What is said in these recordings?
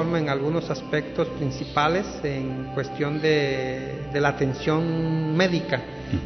en algunos aspectos principales en cuestión de, de la atención médica,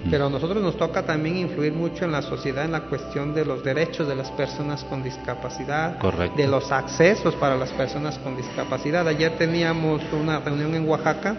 pero a nosotros nos toca también influir mucho en la sociedad en la cuestión de los derechos de las personas con discapacidad, de los accesos para las personas con discapacidad. Ayer teníamos una reunión en Oaxaca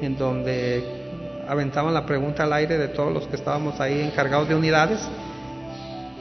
en donde aventaban la pregunta al aire de todos los que estábamos ahí encargados de unidades,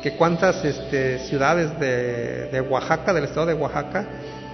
que cuántas este, ciudades de, de Oaxaca, del estado de Oaxaca,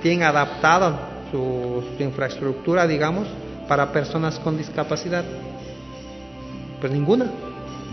tienen adaptada su, infraestructura, digamos, para personas con discapacidad. Pues ninguna.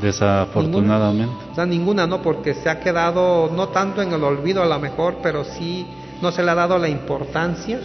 Desafortunadamente. O sea, ninguna, ¿no? Porque se ha quedado, no tanto en el olvido a lo mejor, pero sí no se le ha dado la importancia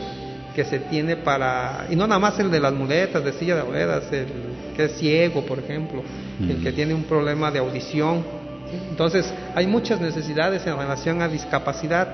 que se tiene para, y no nada más el de las muletas, de silla de ruedas, el que es ciego, por ejemplo, el que tiene un problema de audición. Entonces, hay muchas necesidades en relación a discapacidad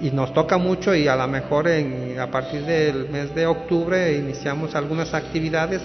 y nos toca mucho y a lo mejor en, a partir del mes de octubre iniciamos algunas actividades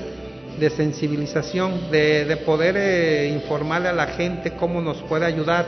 de sensibilización, de, poder eh, informarle a la gente cómo nos puede ayudar,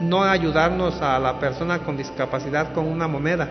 no ayudarnos a la persona con discapacidad con una moneda,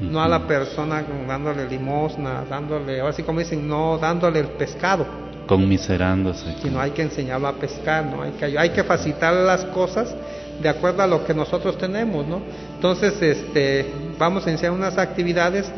no a la persona dándole limosna, dándole, ahora sí como dicen, no dándole el pescado. Conmiserándose. Sino hay que enseñarlo a pescar, ¿no? Hay que, hay que facilitar las cosas de acuerdo a lo que nosotros tenemos, ¿no? Entonces, este, vamos a iniciar unas actividades,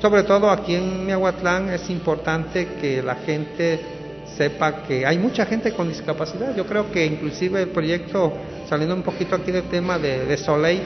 sobre todo aquí en Miahuatlán es importante que la gente sepa que hay mucha gente con discapacidad. Yo creo que inclusive el proyecto, saliendo un poquito aquí del tema de, de Soleil,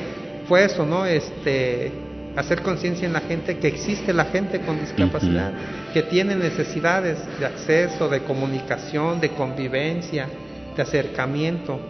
fue eso, ¿no? Este, hacer conciencia en la gente que existe la gente con discapacidad, que tiene necesidades de acceso, de comunicación, de convivencia, de acercamiento.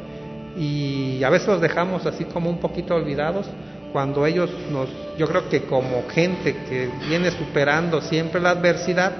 Y a veces los dejamos así como un poquito olvidados cuando ellos nos, yo creo que como gente que viene superando siempre la adversidad,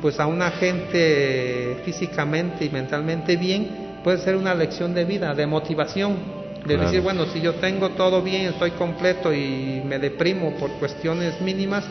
pues a una gente físicamente y mentalmente bien puede ser una lección de vida, de motivación, de decir, bueno, si yo tengo todo bien, estoy completo y me deprimo por cuestiones mínimas,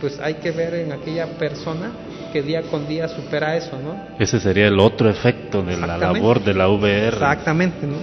pues hay que ver en aquella persona que día con día supera eso, ¿no? Ese sería el otro efecto de la labor de la VR. Exactamente, ¿no?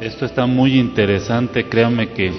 Esto está muy interesante, créame que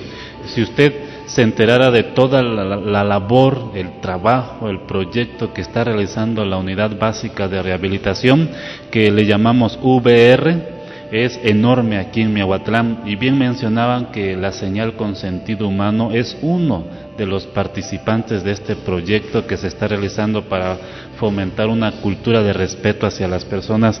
si usted se enterara de toda la, labor, el trabajo, el proyecto que está realizando la unidad básica de rehabilitación, que le llamamos VR, es enorme aquí en Miahuatlán y bien mencionaban que la señal con sentido humano es uno de los participantes de este proyecto que se está realizando para fomentar una cultura de respeto hacia las personas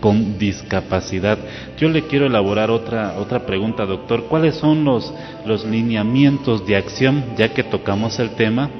con discapacidad. Yo le quiero elaborar otra otra pregunta, doctor. ¿Cuáles son los los lineamientos de acción ya que tocamos el tema?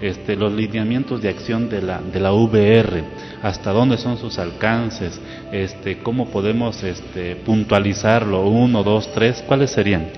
Este, los lineamientos de acción de la, de la VR, hasta dónde son sus alcances, este, cómo podemos este, puntualizarlo, uno, dos, tres, ¿cuáles serían?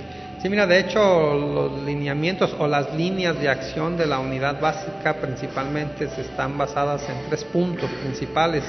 Sí, mira, de hecho los lineamientos o las líneas de acción de la unidad básica principalmente se están basadas en tres puntos principales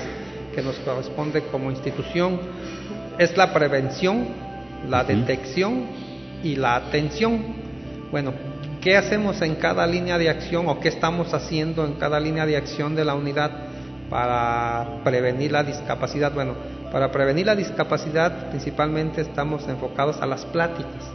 que nos corresponde como institución. Es la prevención, la detección y la atención. Bueno, ¿Qué hacemos en cada línea de acción o qué estamos haciendo en cada línea de acción de la unidad para prevenir la discapacidad? Bueno, para prevenir la discapacidad principalmente estamos enfocados a las pláticas.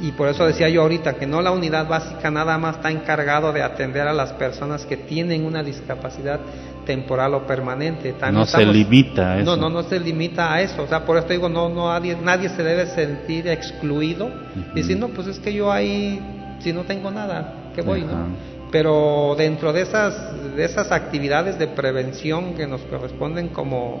Y por eso decía yo ahorita que no la unidad básica nada más está encargado de atender a las personas que tienen una discapacidad temporal o permanente. no se limita a eso. No, no, no se limita a eso. O sea, por esto digo, no, no nadie, nadie se debe sentir excluido. Diciendo, pues es que yo ahí si no tengo nada, ¿qué voy? ¿no? Pero dentro de esas, de esas actividades de prevención que nos corresponden como,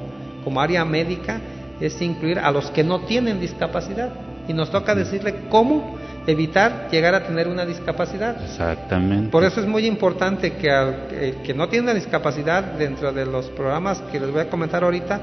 como área médica, es incluir a los que no tienen discapacidad. Y nos toca decirle cómo evitar llegar a tener una discapacidad. Exactamente. Por eso es muy importante que al que no tiene discapacidad dentro de los programas que les voy a comentar ahorita,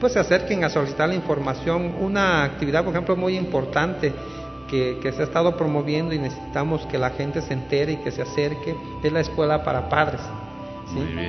pues se acerquen a solicitar la información. Una actividad, por ejemplo, muy importante que, se ha estado promoviendo y necesitamos que la gente se entere y que se acerque es la escuela para padres.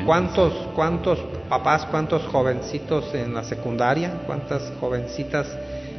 ¿Cuántos, ¿Cuántos papás, cuántos jovencitos en la secundaria, cuántas jovencitas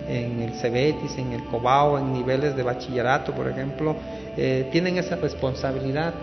en el Cebetis, en el Cobao, en niveles de bachillerato, por ejemplo, eh, tienen esa responsabilidad?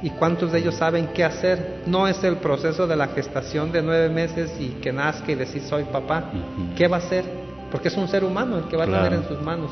¿Y cuántos de ellos saben qué hacer? No es el proceso de la gestación de nueve meses y que nazca y decir soy papá. ¿Qué va a hacer? Porque es un ser humano el que va a tener en sus manos.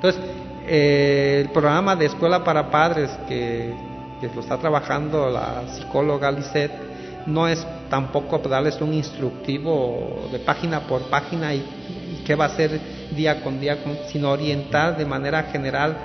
Entonces, eh, el programa de escuela para padres que que lo está trabajando la psicóloga Lisette, no es tampoco darles un instructivo de página por página y, qué va a hacer día con día, sino orientar de manera general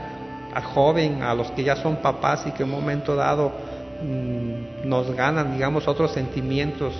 al joven, a los que ya son papás y que en un momento dado mm, nos ganan, digamos, otros sentimientos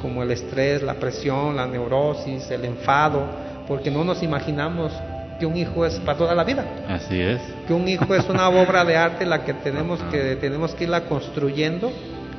como el estrés, la presión, la neurosis, el enfado, porque no nos imaginamos que un hijo es para toda la vida. Así es. Que un hijo es una obra de arte la que tenemos que tenemos que irla construyendo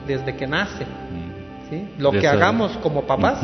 desde que nace. ¿sí? Lo que hagamos como papás,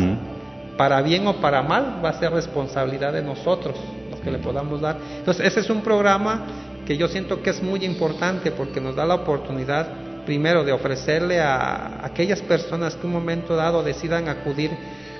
para bien o para mal, va a ser responsabilidad de nosotros, lo que le podamos dar. Entonces, ese es un programa que yo siento que es muy importante porque nos da la oportunidad primero de ofrecerle a aquellas personas que un momento dado decidan acudir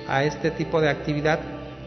a este tipo de actividad,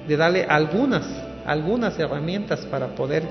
de darle algunas, algunas herramientas para poder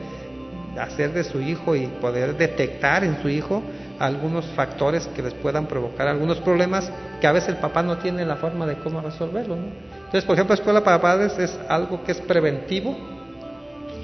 hacer de su hijo y poder detectar en su hijo algunos factores que les puedan provocar algunos problemas que a veces el papá no tiene la forma de cómo resolverlo. Entonces, por ejemplo, Escuela para Padres es algo que es preventivo,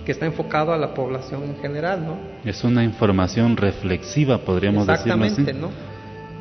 que está enfocado a la población en general, ¿no? Es una información reflexiva, podríamos decirlo así. Exactamente, ¿no?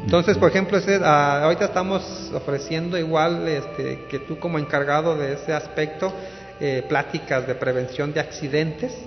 Entonces, por ejemplo, ese, ah, ahorita estamos ofreciendo igual este, que tú como encargado de ese aspecto, eh, pláticas de prevención de accidentes,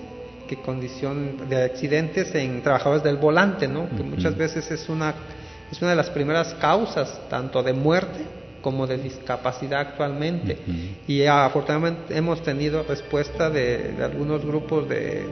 que condición de accidentes en trabajadores del volante, ¿no? Que muchas veces es una es una de las primeras causas tanto de muerte como de discapacidad actualmente. Y afortunadamente hemos tenido respuesta de, algunos grupos de,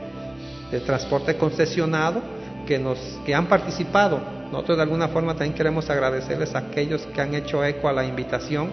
de, transporte concesionado que, nos, que han participado. Nosotros de alguna forma también queremos agradecerles a aquellos que han hecho eco a la invitación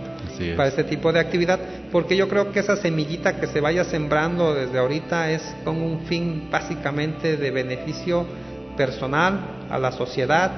para este tipo de actividad, porque yo creo que esa semillita que se vaya sembrando desde ahorita es con un fin básicamente de beneficio personal a la sociedad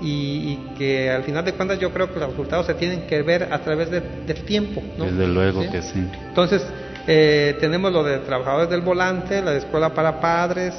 y, que al final de cuentas yo creo que los resultados se tienen que ver a través del tiempo. Desde luego que sí. Entonces, eh, tenemos lo de trabajadores del volante, la escuela para padres,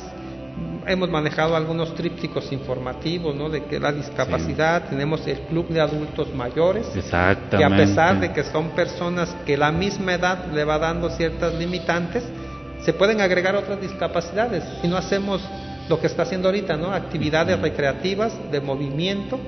hemos manejado algunos trípticos informativos, ¿no? De que la discapacidad, tenemos el club de adultos mayores, que a pesar de que son personas que la misma edad le va dando ciertas limitantes, se pueden agregar otras discapacidades si no hacemos lo que está haciendo ahorita, ¿no? Actividades recreativas, de movimiento,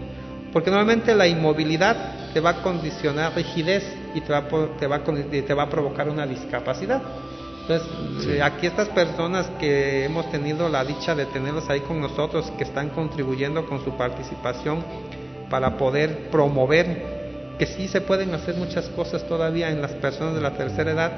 porque normalmente la inmovilidad te va a condicionar rigidez y te va, te va, te va a provocar una discapacidad. Entonces, eh, aquí estas personas que hemos tenido la dicha de tenerlos ahí con nosotros, que están contribuyendo con su participación para poder promover que sí se pueden hacer muchas cosas todavía en las personas de la tercera edad,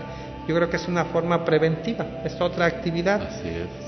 yo creo que es una forma preventiva, es otra actividad.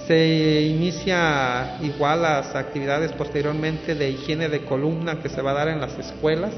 Se inicia igual las actividades posteriormente de higiene de columna que se va a dar en las escuelas,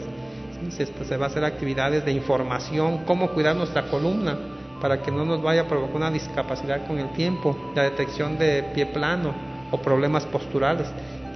se, se va a hacer actividades de información, cómo cuidar nuestra columna para que no nos vaya a provocar una discapacidad con el tiempo, la detección de pie plano o problemas posturales.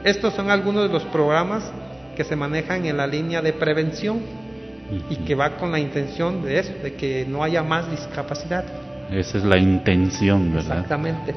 Estos son algunos de los programas que se manejan en la línea de prevención y que va con la intención de eso, de que no haya más discapacidad. Esa es la intención, ¿verdad? Exactamente.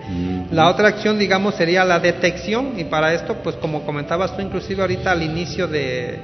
La otra acción, digamos, sería la detección y para esto, pues como comentabas tú inclusive ahorita al inicio de,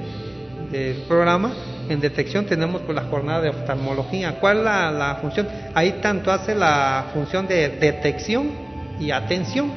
del programa, en detección tenemos pues, la jornada de oftalmología. ¿Cuál es la, función? Ahí tanto hace la función de detección y atención.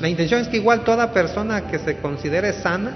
La intención es que igual toda persona que se considere sana,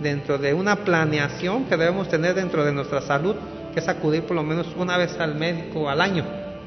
dentro de una planeación que debemos tener dentro de nuestra salud, que es acudir por lo menos una vez al médico al año.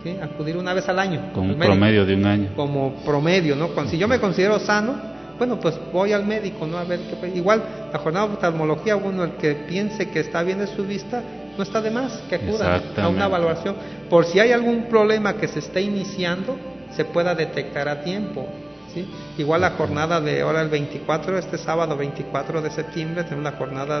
¿sí? Acudir una vez al año. Como promedio de un año. Como promedio, ¿no? si yo me considero sano, bueno, pues voy al médico, ¿no? A ver qué. Igual, la jornada de oftalmología, uno, el que piense que está bien de su vista, no está de más que acuda a una valoración. Por si hay algún problema que se esté iniciando, se pueda detectar a tiempo. ¿sí? Igual la jornada de ahora el 24, este sábado 24 de septiembre, tenemos la jornada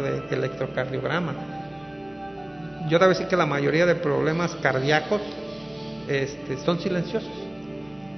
de electrocardiograma. Yo debo decir que la mayoría de problemas cardíacos este, son silenciosos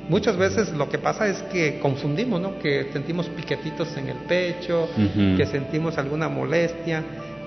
muchas veces lo que pasa es que confundimos, ¿no? Que sentimos piquetitos en el pecho, que sentimos alguna molestia,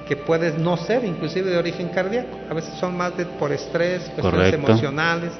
que puede no ser inclusive de origen cardíaco. A veces son más de, por estrés, cuestiones emocionales,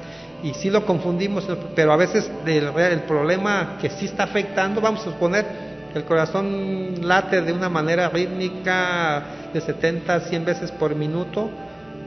y sí lo confundimos, pero a veces el, el problema que sí está afectando, vamos a suponer, el corazón late de una manera rítmica de 70 a 100 veces por minuto,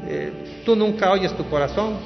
eh, tú nunca oyes tu corazón,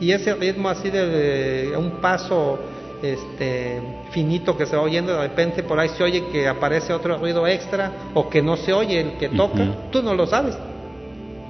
y ese ritmo así de, un paso este, finito que se va oyendo, de repente por ahí se oye que aparece otro ruido extra o que no se oye el que toca, tú no lo sabes.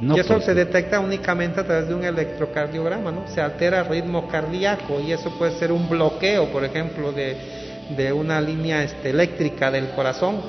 y eso pues. se detecta únicamente a través de un electrocardiograma, ¿no? Se altera el ritmo cardíaco y eso puede ser un bloqueo, por ejemplo, de, de una línea este, eléctrica del corazón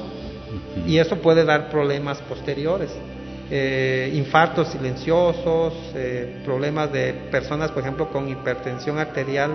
y eso puede dar problemas posteriores. Eh, infartos silenciosos, eh, problemas de personas, por ejemplo, con hipertensión arterial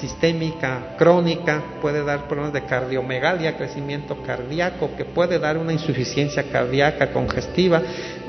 sistémica crónica, puede dar problemas de cardiomegalia, crecimiento cardíaco, que puede dar una insuficiencia cardíaca congestiva.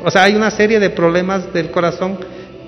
O sea, hay una serie de problemas del corazón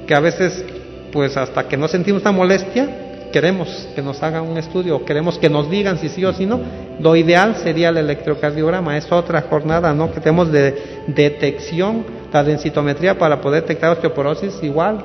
que a veces, pues hasta que no sentimos una molestia, queremos que nos hagan un estudio, queremos que nos digan si sí o si no. Lo ideal sería el electrocardiograma, es otra jornada, ¿no? Que tenemos de detección, la densitometría para poder detectar osteoporosis igual.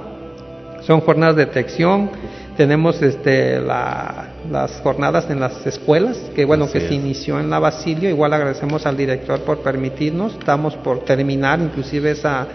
Son jornadas de detección, tenemos este, las jornadas en las escuelas, que bueno, que se inició en la Basilio. Igual agradecemos al director por permitirnos. Estamos por terminar inclusive esa,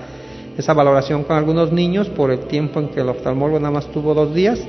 esa valoración con algunos niños por el tiempo en que el oftalmólogo nada más tuvo dos días.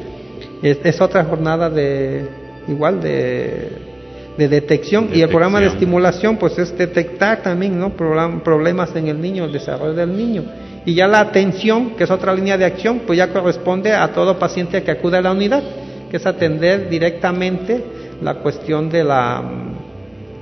Es, otra jornada de igual de, de detección. y el programa de estimulación pues es detectar también ¿no? problemas en el niño, el desarrollo del niño. Y ya la atención, que es otra línea de acción, pues ya corresponde a todo paciente que acude a la unidad, que es atender directamente la cuestión de la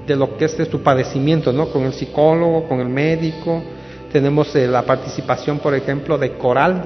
de lo que es su padecimiento, ¿no? Con el psicólogo, con el médico. Tenemos eh, la participación, por ejemplo, de Coral,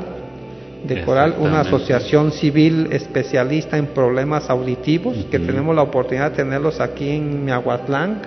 de Coral, una asociación civil especialista en problemas auditivos, que tenemos la oportunidad de tenerlos aquí en Miahuatlán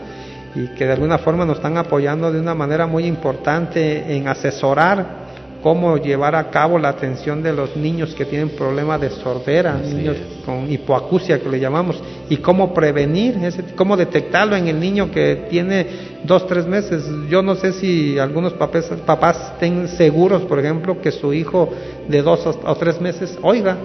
y que de alguna forma nos están apoyando de una manera muy importante en asesorar cómo llevar a cabo la atención de los niños que tienen problemas de sordera, niños con hipoacusia que le llamamos, y cómo prevenir, ese, cómo detectarlo en el niño que tiene dos, tres meses. Yo no sé si algunos papás, papás estén seguros, por ejemplo, que su hijo de dos o, tres meses oiga.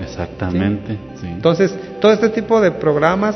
Exactamente. Entonces, todo este tipo de programas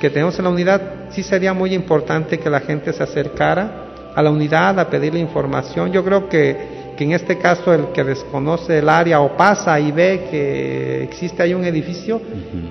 que tenemos en la unidad, sí sería muy importante que la gente se acercara a la unidad a pedir la información. Yo creo que que en este caso el que desconoce el área o pasa y ve que existe ahí un edificio,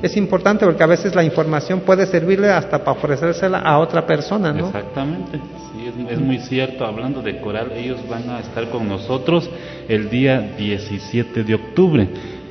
es importante porque a veces la información puede servirle hasta para ofrecérsela a otra persona, ¿no? Exactamente, sí, es, muy cierto. Hablando de Coral, ellos van a estar con nosotros el día 17 de octubre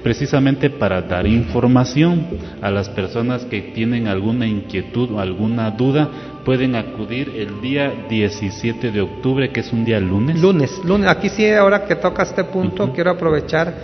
precisamente para dar información a las personas que tienen alguna inquietud o alguna duda, pueden acudir el día 17 de octubre, que es un día lunes. Lunes, lunes. Aquí sí, ahora que toca este punto, quiero aprovechar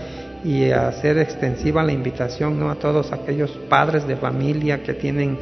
y hacer extensiva la invitación ¿no? a todos aquellos padres de familia que tienen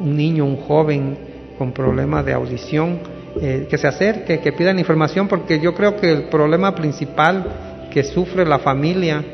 un niño, un joven con problemas de audición, eh, que se acerque, que pidan información, porque yo creo que el problema principal que sufre la familia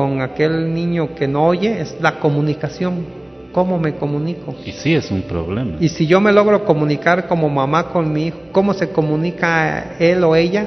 con aquel niño que no oye es la comunicación. ¿Cómo me comunico? Y sí es un problema. Y si yo me logro comunicar como mamá con mi hijo, ¿cómo se comunica él o ella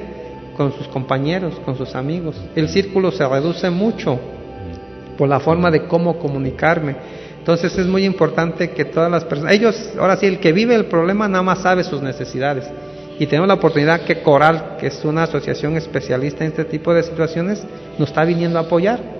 con sus compañeros, con sus amigos? El círculo se reduce mucho por la forma de cómo comunicarme. Entonces es muy importante que todas las personas, ellos, ahora sí, el que vive el problema nada más sabe sus necesidades. Y tenemos la oportunidad que Coral, que es una asociación especialista en este tipo de situaciones, nos está viniendo a apoyar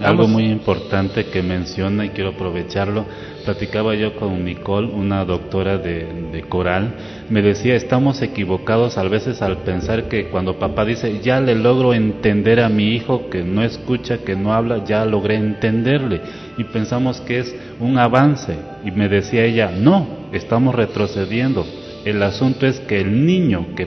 algo muy importante que menciona y quiero aprovecharlo, platicaba yo con Nicole, una doctora de, coral, me decía, estamos equivocados a veces al pensar que cuando papá dice, ya le logro entender a mi hijo que no escucha, que no habla, ya logré entenderle, y pensamos que es un avance, y me decía ella, no, estamos retrocediendo, el asunto es que el niño que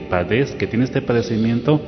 padece, que tiene este padecimiento,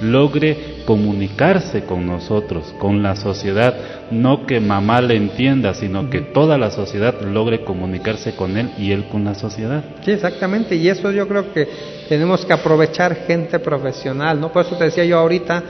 logre comunicarse con nosotros, con la sociedad, no que mamá le entienda, sino que toda la sociedad logre comunicarse con él y él con la sociedad. Sí, exactamente, y eso yo creo que tenemos que aprovechar gente profesional, ¿no? Por eso te decía yo ahorita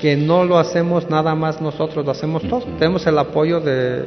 que no lo hacemos nada más nosotros, lo hacemos todos. Tenemos el apoyo de,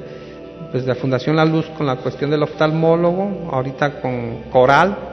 pues, de Fundación La Luz con la cuestión del oftalmólogo, ahorita con Coral,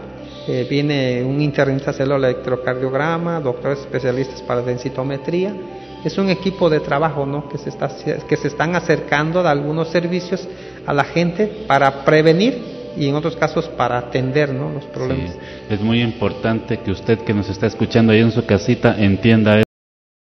eh, viene un internista a hacer el electrocardiograma, doctores especialistas para densitometría. Es un equipo de trabajo ¿no? que, se está, que se están acercando de algunos servicios a la gente para prevenir y en otros casos para atender ¿no? los problemas. es muy importante que usted que nos está escuchando ahí en su casita entienda